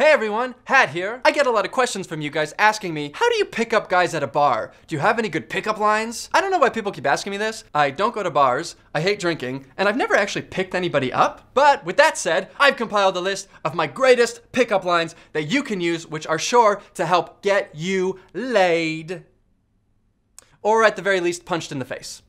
Hey everyone, Hat here. I get a lot of questions from you guys asking me, how do you pick up guys at a bar? Do you have any good pickup lines? I don't know why people keep asking me this. I don't go to bars, I hate drinking, and I've never actually picked anybody up. But with that said, I've compiled a list of my greatest pickup lines that you can use, which are sure to help get you laid. Or at the very least, punched in the face.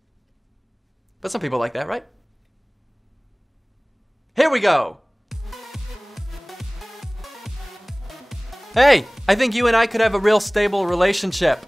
But some people like that, right? Here we go. Hey, I think you and I could have a real stable relationship.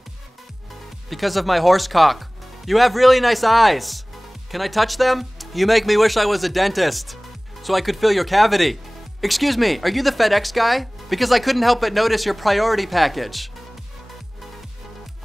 Because of my horse cock. You have really nice eyes. Can I touch them? You make me wish I was a dentist. So I could fill your cavity. Excuse me, are you the FedEx guy? Because I couldn't help but notice your priority package.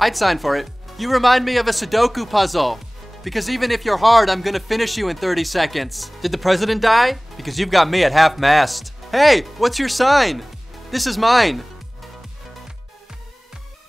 I'd sign for it. You remind me of a Sudoku puzzle. Because even if you're hard, I'm gonna finish you in 30 seconds. Did the president die? Because you've got me at half mast. Hey, what's your sign? This is mine.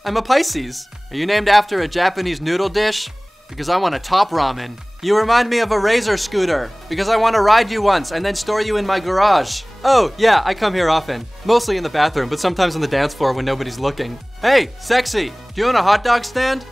I'm a Pisces. Are you named after a Japanese noodle dish? Because I want a top ramen. You remind me of a razor scooter. Because I want to ride you once and then store you in my garage. Oh, yeah, I come here often. Mostly in the bathroom, but sometimes on the dance floor when nobody's looking. Hey, sexy, do you own a hot dog stand?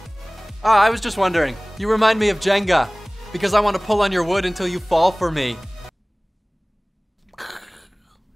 Ah, I was just wondering. You remind me of Jenga. Because I want to pull on your wood until you fall for me.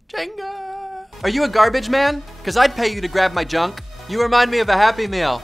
Jenga. Are you a garbage man? Because I'd pay you to grab my junk. You remind me of a Happy Meal.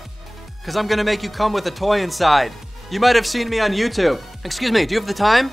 Because I'm to make you come with a toy inside. You might have seen me on YouTube. Excuse me, do you have the time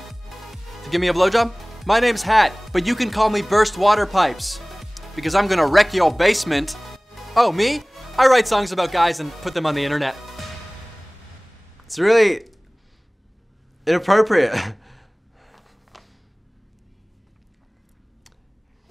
to give me a blowjob? My name's Hat, but you can call me Burst Water Pipes. Because I'm to wreck your basement. Oh, me? I write songs about guys and put them on the internet. It's really inappropriate.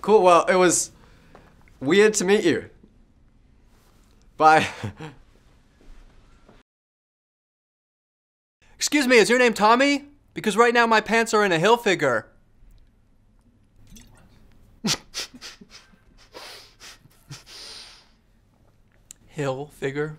cool, well, it was Weird to meet you. Bye. Excuse me, is your name Tommy? Because right now my pants are in a hill figure. hill figure?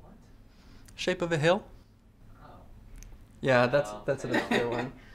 What? Shape of a hill? Oh. Yeah, that's that's an obscure oh. one.